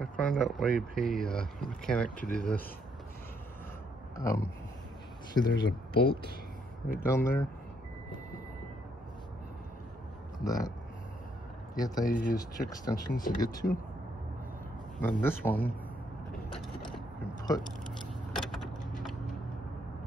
I found out why you pay a mechanic to do this. Um, see there's a bolt right down there that you have to use two extensions to get to. And then this one, you put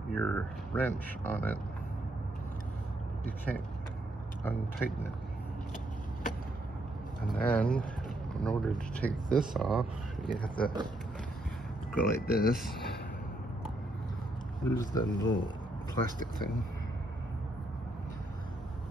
your wrench on it. You can't untighten it. And then, in order to take this off, you have to go like this. Lose the little plastic thing.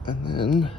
And then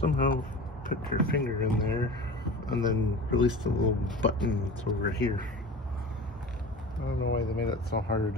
somehow put your finger in there and then release the little button that's over here. I don't know why they made it so hard.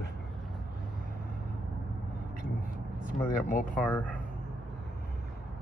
Can somebody at Mopar,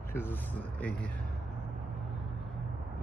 because this is a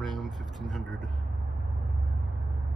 Ram 1500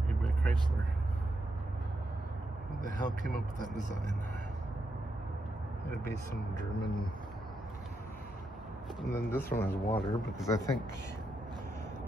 made by Chrysler. Who the hell came up with that design? It'd be some German and then this one has water because I think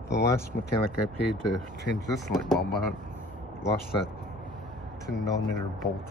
the last mechanic I paid to change this light bulb out lost that 10 millimeter bolt.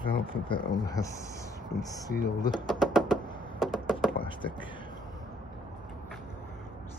I don't think that one has been sealed. It's plastic.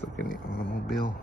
Just like the automobile.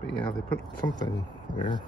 But yeah, they put something there.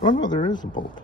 Oh no, there is a bolt.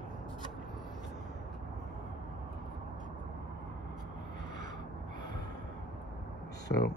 So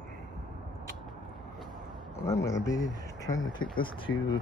I'm going to be trying to take this to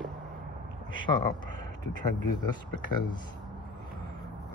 a shop to try to do this because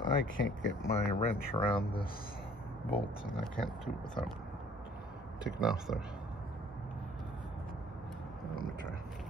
I can't get my wrench around this bolt and I can't do it without taking off the let me try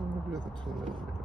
Maybe at the two millimeter.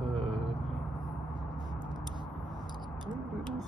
Uh,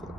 it?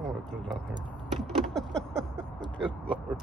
Oh, it goes out here. Good lord.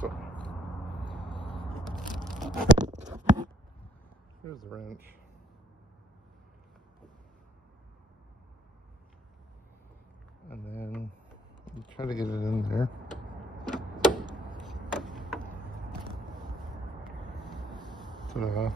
So, here's the wrench. And then you try to get it in there. Ta-da.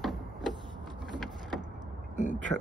Try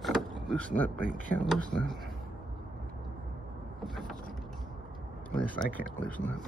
loosen it, but you can't loosen it. At least I can't loosen it.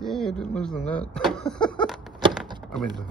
Yeah, it didn't loosen nut. I mean the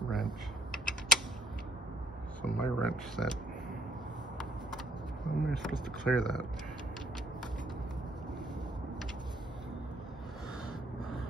wrench. So my wrench set. How am I supposed to clear that?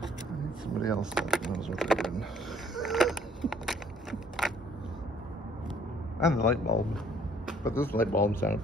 I need somebody else that knows what they're doing. and the light bulb. But this light bulb's out.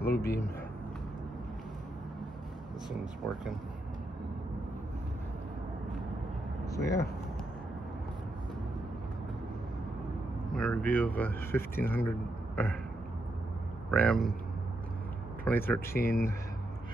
Low beam. This one's working. So yeah. My review of a 1500 uh, Ram 2013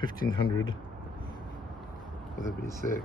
1500 with a V6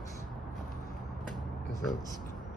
is that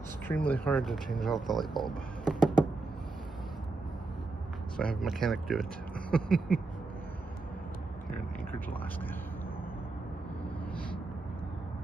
extremely hard to change out the light bulb. So I have a mechanic do it. Here in Anchorage, Alaska.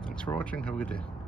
Thanks for watching. Have a good day.